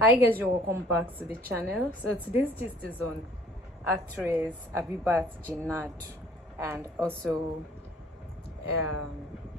hi guys you're welcome back to the channel so today's just is on actress abibat jinad and also um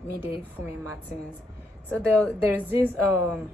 fumi martins so there there's this um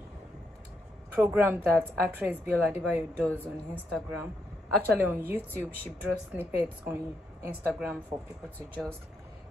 program that actress biola adebayo does on instagram actually on youtube she draws snippets on instagram for people to just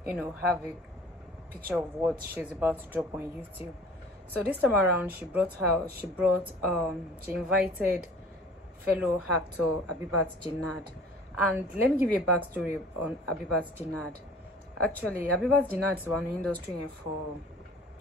you know have a picture of what she's about to drop on youtube so this time around she brought her she brought um she invited fellow actor abibat Jinad, and let me give you a backstory on abibat Jinad. actually abibat Jinad is one industry and for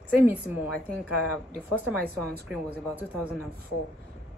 same miss more i think uh, the first time i saw on screen was about 2004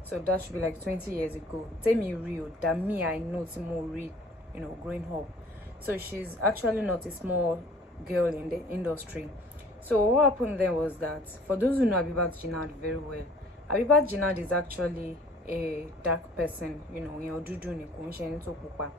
so that should be like 20 years ago tell me real that me i know more you know growing up so she's actually not a small girl in the industry so what happened there was that, for those who know Abibat Jinad very well, Abibat Jinad is actually a dark person, you know, in Odudu, in Kupa.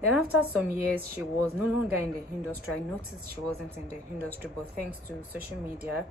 Then after some years, she was no longer in the industry. I noticed she wasn't in the industry, but thanks to social media,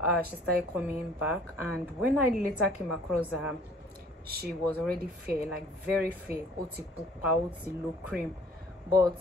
uh, she started coming back. And when I later came across her, she was already fair, like very fair, oti pupa, oti low cream. But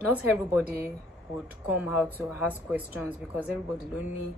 not everybody would come out to ask questions because everybody ló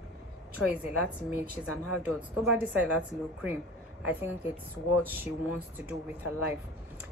a lot láti make she's an adult nobody bá decide láti lo cream i think it's what she wants to do with her life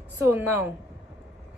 so now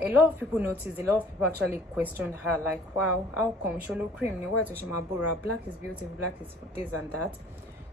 a lot of people noticed a lot of people actually questioned her like wow how come sholo cream is where to shimabura black is beautiful black is this and that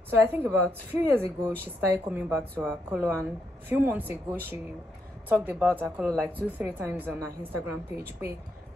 so i think about a few years ago she started coming back to her color and a few months ago she talked about her color like two three times on her instagram page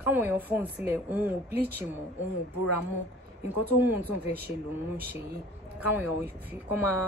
káwọn èèyàn fóun sílẹ̀ òun ò bleach mọ́ òun ò bóra mọ́ nǹkan tó wùn tóun fẹ́ ṣe lòun ń ṣe yìí káwọn èèyàn fi kọ́ máa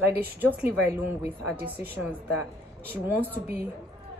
like they should just leave her alone with her decisions that she wants to be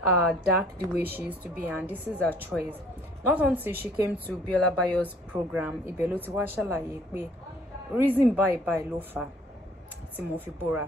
uh, dark the way she used to be and this is her choice not until she came to Biola Bayo's program ibẹ̀ ló ti wá ṣàlàyé pé reason báyìí báyìí ló fà tí mo fi bóra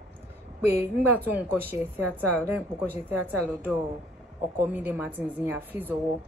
pé nígbà tóun kọ́ ṣe theatre lẹ́yìn pé kọ́ ṣe theatre lọ́dọ̀ ọkọ Mide Martins ìyàn àfíìs ọwọ́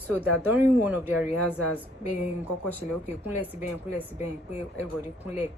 so that during one of their rehearsals pé nǹkan kan ṣẹlẹ̀ okay kúnlẹ̀ síbẹ̀ kunle kúnlẹ̀ síbẹ̀ yẹn pé everybody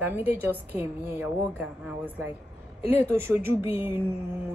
Damide just came yẹn ya woga and I was like eléyìí tó ṣojú bí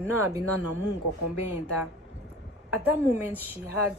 náà bi nana mú nǹkan kan bẹ́ẹ̀ yẹn at that moment she had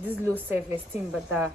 this low self esteem but uh,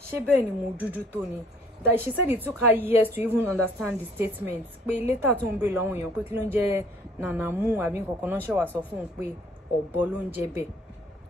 ṣé bẹ́ẹ̀ ni mo dúdú ni that she said it took her years to even understand the statement pe later to n béèrè lọ́wọ́ pe pé kí ló nana mu àbí nǹkan kan náà sọ fún un pé ọ̀bọ ló ń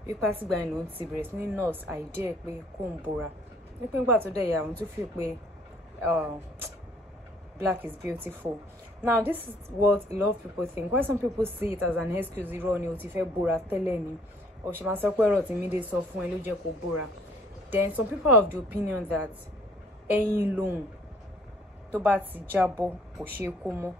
wípé àtìgbà yẹn lòun ti bẹ̀rẹ̀ sí ní nurse idea pé kó ń bora wípé nígbà tó dẹ̀ yà òun tún fi pé um, black is beautiful now this is what a lot of people think why some people see it as an excuse irọ́ ni o ti fẹ́ bora tẹ́lẹ̀ ni ọ̀sẹ̀ máa sọ pé ọ̀rọ̀ tí Mide sọ fún ẹ ló jẹ́ kó bora then some people have the opinion that ẹyin lòun tó bá ti jábọ́ kò ṣeé kó mọ́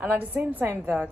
and at the same time that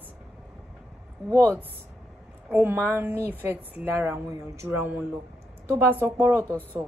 words ó máa ń ní effect lára àwọn èèyàn jura wọn lọ tó bá sọ pọ́rọ̀ tó sọ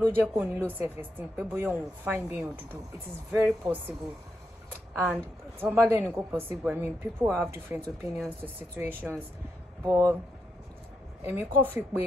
ló jẹ́ kó nílò self-esteem pé bóyá òun fine bí èèyàn dúdú it is very possible and somebody ní kò possible i mean people have different opinions to situations but èmi kọ́ fi pé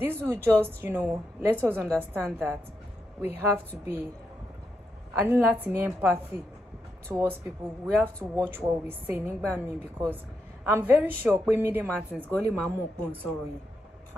this will just you know let us understand that we have to be a ní láti ní empathy towards people we have to watch what we say nígbà míì because i'm very sure pé Mide Martins gan lè máa mú òpó ń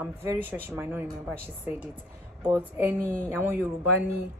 i'm very sure she might not remember she said it but any àwọn yorùbá ní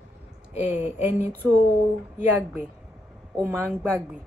ẹni tó yàgbẹ́ ó máa ń gbàgbé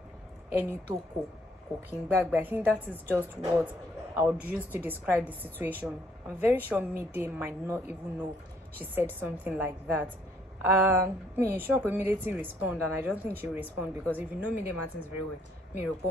ẹni tó kò kò kí ń i think that is just what i would use to describe the situation i'm very sure Mide might not even know she said something like that Uh, ah, me sure pé Mide respond and i don't think she will respond because if you know Mide Martins very well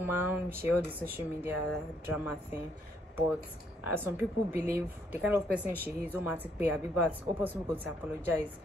mom she all the social media drama thing. But as some people believe, the kind of person she is, Omatic Pay all possible could apologize.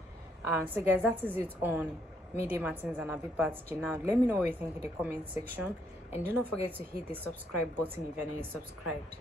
And so, guys, that is it on Mide Martins and Abibat Now, Let me know what you think in the comment section. And do not forget to hit the subscribe button if you're not subscribed.